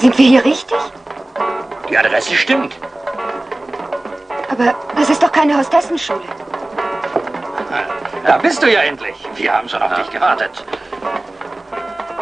Sind wir hier richtig? Die Adresse stimmt. Aber das ist doch keine Hostessenschule. Da bist du ja endlich. Wir haben schon auf dich gewartet.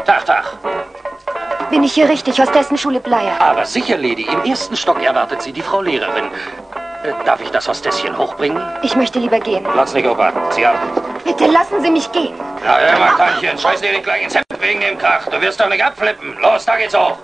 Tag, Tag. Bin ich hier richtig? Hostessenschule Bleier. Aber sicher, Lady. Im ersten Stock erwartet Sie die Frau Lehrerin. Äh, darf ich das Hostesschen hochbringen? Ich möchte lieber gehen. Lass nicht aufwarten. Sie haben... Bitte lassen Sie mich gehen. Na, hör mal, Tantchen. Scheiß dir nicht gleich ins Hemd wegen dem Krach. Du wirst doch nicht abflippen. Los, da geht's hoch.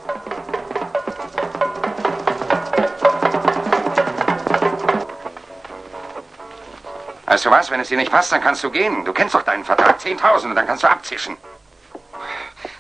Weißt du was, wenn es dir nicht passt, dann kannst du gehen. Du kennst doch deinen Vertrag, 10.000 und dann kannst du abzischen.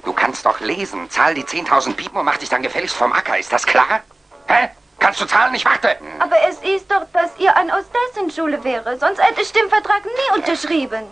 Du kannst doch lesen. Zahl die 10.000 Piepen und mach dich dann gefälligst vom Acker. Ist das klar? Hä? Kannst du zahlen? Ich warte. Aber es ist doch, dass ihr an Ostessenschule wäre. Sonst hätte ich den Vertrag nie unterschrieben.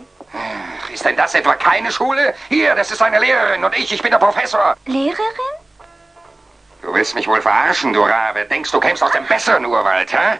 Ist denn das etwa keine Schule? Hier, das ist eine Lehrerin und ich, ich bin der Professor. Lehrerin? Du willst mich wohl verarschen, du Rabe. Denkst, du kämst aus dem besseren Urwald, hä?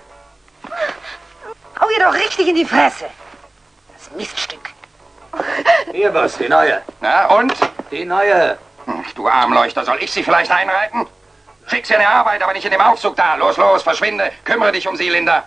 Ihr doch richtig in die Fresse. Das Miststück. Hier was, die neue. Na, und? Die neue. Hm, Du Armleuchter, soll ich sie vielleicht einreiten? Schick sie in die Arbeit, aber nicht in dem Aufzug da. Los, los, verschwinde. Kümmere dich um sie, Linda.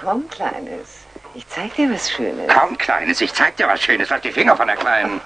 Komm, Kleines. Ich zeig dir was Schönes. Komm, Kleines, ich zeig dir was Schönes. Lass die Finger von der Kleinen.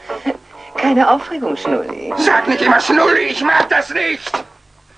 Keine Aufregung, Schnulli. Sag nicht immer Schnulli, ich mag das nicht.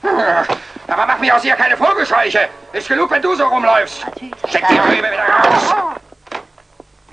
Aber mach mir aus ihr keine Vogelscheuche. Ist genug, wenn du so rumläufst. Steck die Rübe wieder raus.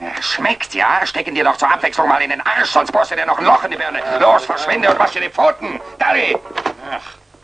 Ja, Schmeckt, ja? Stecken dir doch zur Abwechslung mal in den Arsch, sonst bohrst du dir noch ein Loch in die Birne. Los, verschwinde und wasch dir die Pfoten. Dalli.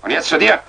Und jetzt zu dir.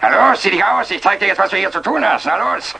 Na los, zieh dich aus. Ich zeig dir jetzt, was du hier zu tun hast. Na los.